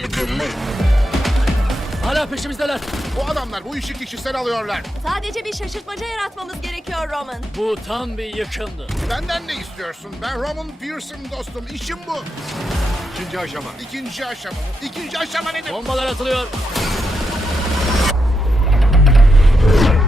sevgili. Hala peşimizdeler. Bu adamlar bu işi kişisel alıyorlar. Sadece bir şaşırtmaca yaratmamız gerekiyor Roman. Bu tam bir yıkımdı. Benden ne istiyorsun? Ben Roman Pearson dostum. İşim bu. İkinci aşama. İkinci aşama. İkinci aşama nedir? Bombalar atılıyor.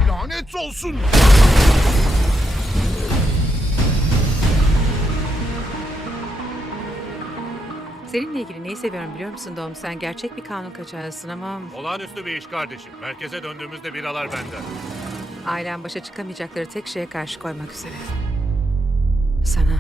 Lanet olsun. Seninle ilgili neyi seviyorum biliyor musun Dom? Sen gerçek bir kanun kaçağısın ama Olağanüstü bir iş kardeşim. Merkeze döndüğümüzde biralar benden. ailen başa çıkamayacakları tek şeye karşı koymak üzere. Sana.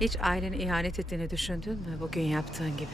Hiç ailene ihanet ettiğini düşündün mü bugün yaptığın gibi?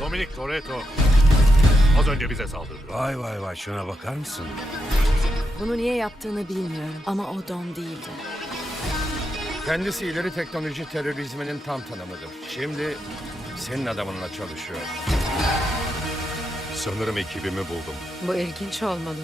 Dominic Toretto az önce bize saldırdı. Vay vay vay şuna bakar mısın? Bunu niye yaptığını bilmiyorum ama o Dom değildi. Kendisi ileri teknoloji terörizminin tam tanımıdır. Şimdi senin adamınla çalışıyor. Sanırım ekibimi buldum. Bu ilginç olmalı.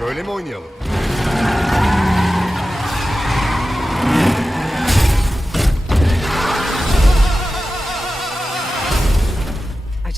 Böyle mi oynayalım?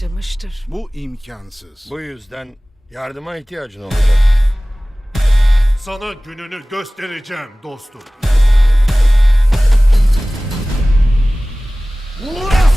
Acımıştır. Bu imkansız. Bu yüzden yardıma ihtiyacın olacak. Sana gününü göstereceğim dostum.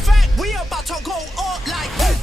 fact, we about to go up like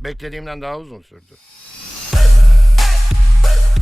Beklediğimden daha uzun sürdü.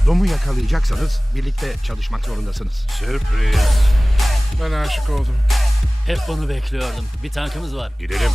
Dom'u yakalayacaksanız birlikte çalışmak zorundasınız. Sürpriz. Ben aşık oldum. Hep bunu bekliyordum. Bir tankımız var. Gidelim.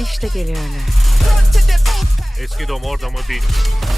İşte geliyorlar. Eski dom orada mı bil.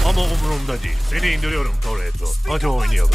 Ama umurumda değil. Seni indiriyorum Toretto. Hadi oynayalım.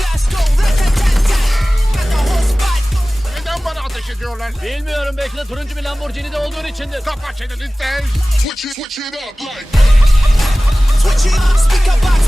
Neden bana ateş ediyorlar? Bilmiyorum belki de turuncu bir Lamborghini'de olduğun içindir. Kapa çeneni sen. Switch it. Speaker box.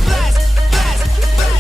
Blast. Blast. Blast.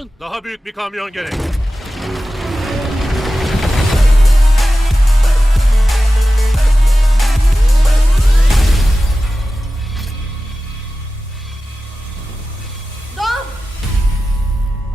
Olsun. Daha büyük bir kamyon gerek.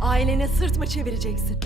Ailene sırt mı çevireceksin?